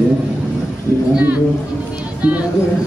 ya terima kasih bro terima kasih ya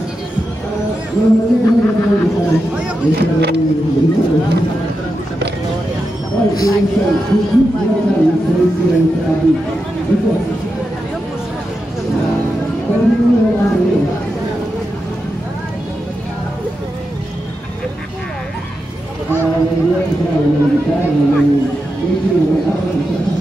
Thank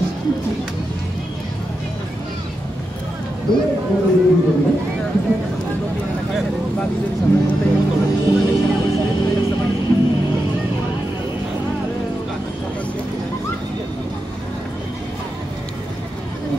you.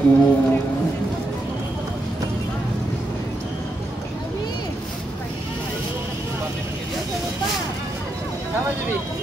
buku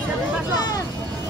beli bakso.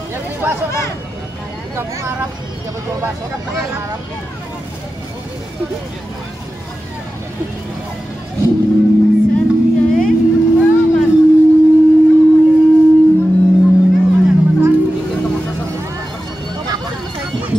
Beli bakso kan. Kampung Arab, bakso.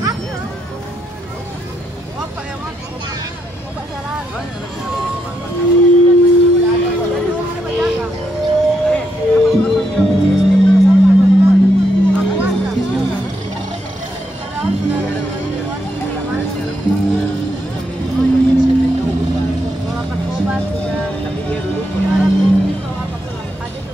Thank you.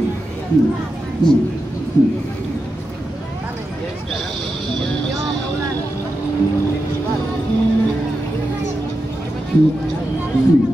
Hmm. Hmm. Hmm. Thank mm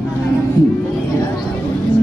-hmm. you.